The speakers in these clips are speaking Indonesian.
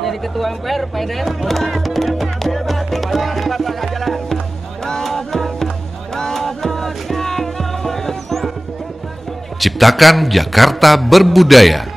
Jadi ketua MPR, Pak. Ciptakan Jakarta berbudaya.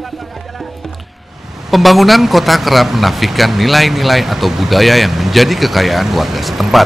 Pembangunan kota kerap menafikan nilai-nilai atau budaya yang menjadi kekayaan warga setempat.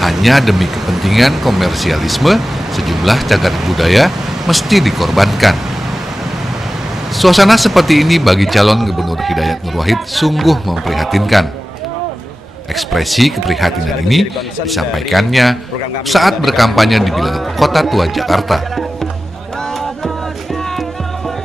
Hanya demi kepentingan komersialisme, sejumlah cagar budaya mesti dikorbankan. Suasana seperti ini bagi calon Gubernur Hidayat Nur Wahid sungguh memprihatinkan. Ekspresi keprihatinan ini disampaikannya saat berkampanye di bilangan Kota Tua Jakarta.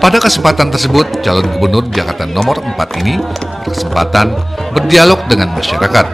Pada kesempatan tersebut, calon gubernur Jakarta nomor 4 ini berkesempatan berdialog dengan masyarakat.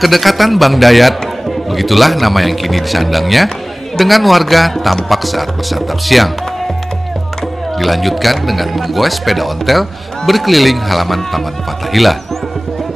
Kedekatan Bang Dayat, begitulah nama yang kini disandangnya, dengan warga tampak saat bersantap siang. Dilanjutkan dengan menggoes sepeda ontel berkeliling halaman Taman Fatahillah,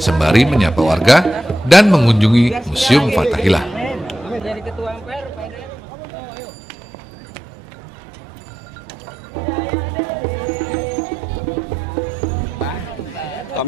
sembari menyapa warga dan mengunjungi Museum Fatahillah.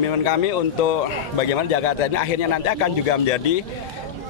Komitmen kami untuk bagaimana Jakarta ini akhirnya nanti akan juga menjadi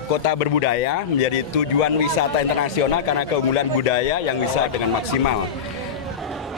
kota berbudaya, menjadi tujuan wisata internasional karena keunggulan budaya yang bisa dengan maksimal.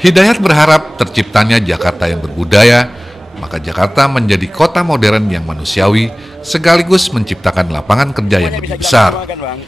Hidayat berharap terciptanya Jakarta yang berbudaya, maka Jakarta menjadi kota modern yang manusiawi, sekaligus menciptakan lapangan kerja yang lebih besar.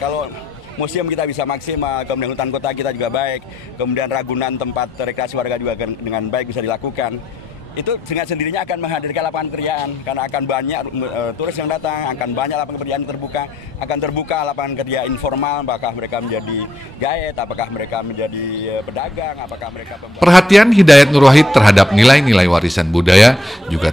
Kalau museum kita bisa maksimal, kemudian hutan kota kita juga baik, kemudian ragunan tempat rekreasi warga juga dengan baik bisa dilakukan. Itu dengan sendirinya akan menghadirkan lapangan pekerjaan karena akan banyak eh, turis yang datang, akan banyak lapangan pekerjaan yang terbuka, akan terbuka lapangan kerja informal, apakah mereka menjadi guide, apakah mereka menjadi eh, pedagang, apakah mereka pembuat Perhatian Hidayat Nur Wahid terhadap nilai-nilai warisan budaya juga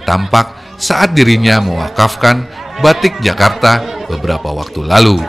tampak saat dirinya mewakafkan batik Jakarta beberapa waktu lalu.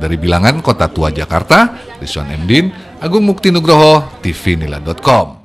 Dari bilangan Kota Tua Jakarta, Rizwan Emdin, Agung Mukti Nugroho, tvnila.com.